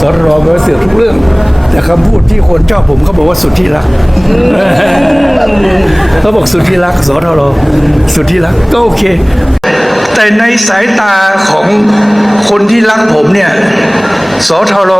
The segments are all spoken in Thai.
สรแปลว่าเสือกทุกเรื่อง แต่คำพูดที่คนชอบผมเขาบอกว่าสุดที่รักเขาบอกสุดที่รักสทรสุดที่รักก็โอเค แต่ในสายตาของคนที่รักผมเนี่ยสทร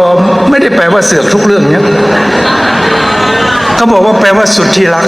ไม่ได้แปลว่าเสือกทุกเรื่องเนี่ยเขาบอกว่าแปลว่าสุดที่รัก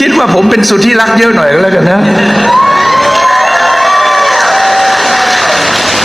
คิดว่าผมเป็นสุดที่รักเยอะหน่อยก็แล้วกันนะ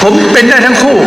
ผมเป็นได้ทั้งคู่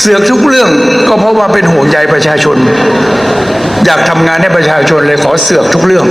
เสือกทุกเรื่องก็เพราะว่าเป็นห่วงใยประชาชน อยากทำงานให้ประชาชนเลยขอเสือกทุกเรื่อง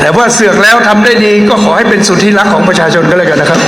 แต่ว่าเสือกแล้วทำได้ดีก็ขอให้เป็นสุดที่รักของประชาชนก็แล้วกันนะครับ